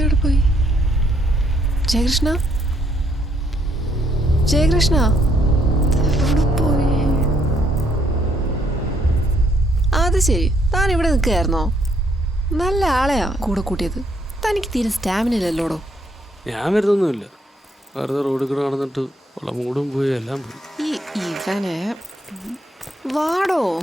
എവിടെ പോയി? ജയകൃഷ്ണ? ജയകൃഷ്ണ? പോയി? അത് ശരി. താൻ ഇവിടെ നിൽക്കുകയായിരുന്നോ? നല്ല ആളെയാ കൂടെ കൂട്ടിയത്. തനിക്ക് തീരെ സ്റ്റാമിന ഇല്ലല്ലോടോ? ഞാൻ വരുന്നൊന്നുമില്ല. വെറുതെ റോഡിൽ കൂടെ നടന്നിട്ട് മൂടും പോയി എല്ലാം പോയി. ഈ ഇവനെ വാടോ?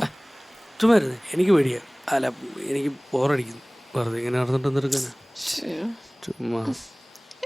ചുമ്മാ ഇരുന്നേ. എനിക്ക് പേടിയാ. അല്ല എനിക്ക് ബോറടിക്കുന്നു വെറുതെ ഇങ്ങനെ നടന്നിട്ടെന്തെടുക്കാനാ. ചുമ്മാ.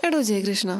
എടോ ജയകൃഷ്ണ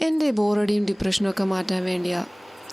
എന്റെ ബോറടിയും ഡിപ്രഷനും ഒക്കെ മാറ്റാൻ വേണ്ടിയാ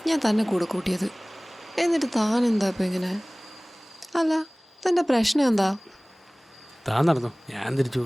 ഞാൻ തന്നെ കൂടെ കൂട്ടിയത്. എന്നിട്ട് താൻ എന്താ ഇപ്പം ഇങ്ങനെ? അല്ല തന്റെ പ്രശ്നം എന്താ? താൻ നടന്നോ? ഞാൻ തിരിച്ചു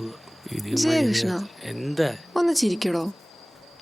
ജയകൃഷ്ണ. എന്താ? ഒന്ന് ചിരിക്കടോ.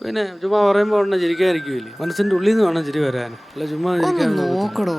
പിന്നെ ചുമ്മാ പറയുമ്പോൾ ഉടനെ ചിരിക്കാതിരിക്കുമല്ലേ മനസ്സിന്റെ ഉള്ളിൽ നിന്ന് വേണം ചിരി വരാൻ. അല്ല ചുമ്മാ ഒന്ന് ചിരിക്കാൻ നോക്കടോ.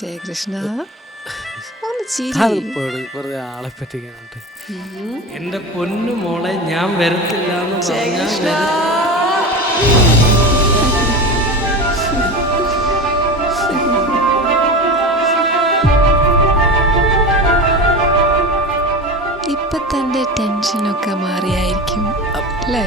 ജയകൃഷ്ണ വെറുതെ ആളെ പറ്റിക്കാനായിട്ട് എന്റെ പൊന്നു മോളെ ഞാൻ വരത്തില്ല എന്ന് ഇപ്പൊ തന്റെ ടെൻഷനൊക്കെ മാറിയായിരിക്കും അല്ലേ?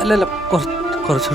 അല്ലല്ല കുറച്ച്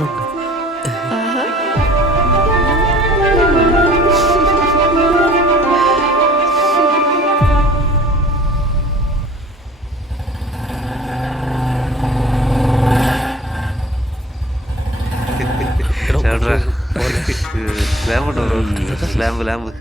ഉണ്ട്. Lamp lamp.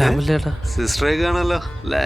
ലാഭമില്ല ചേട്ടാ സിസ്റ്ററെ കാണാലോ? അല്ലേ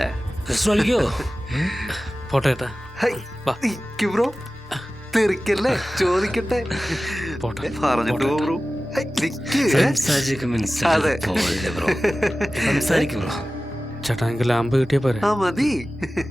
വിളിക്കോ? പോട്ടെ ചേട്ടാ ബ്രോ. തെറിക്കല്ലേ? ചോദിക്കട്ടെ? പോട്ടെ. പറഞ്ഞിട്ട് പോ ബ്രോ. ചേട്ടാ എനിക്ക് ലാമ്പ് കിട്ടിയ പോരെ. ആ മതി.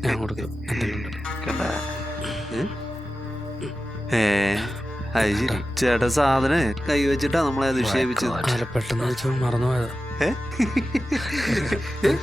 ഞാൻ കൊടുക്കും. ഏ? അത് ശരി സാധനം കൈ വെച്ചിട്ടാ നമ്മളെ നിക്ഷേപിച്ചത് അല്ല പെട്ടെന്ന് വെച്ചാൽ മറന്നുപോയതാ. ഏ? ഏ?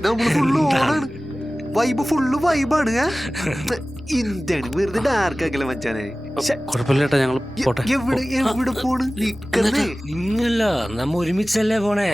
നമ്മൾ ഫുള്ള് ഓണാണ് വൈബ് ഫുള്ള് വൈബാണ് ഇന്ത്യാണ് വെറുതെ ഡാർക്ക് ആക്കല മച്ചാനെ. കുഴപ്പമില്ല ഞങ്ങൾ പോട്ടെ. എവിടെ എവിടെ പോണ്? നിക്കുന്നേ നിങ്ങല്ല നമ്മ ഒരുമിച്ചല്ലേ പോണേ.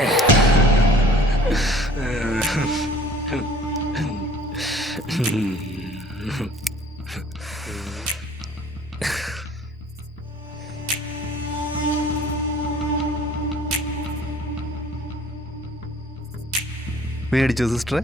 മേടിച്ചോ സിസ്റ്ററെ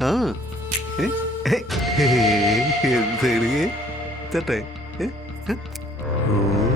ആ? എന്താണ് തട്ടെ? ഓ.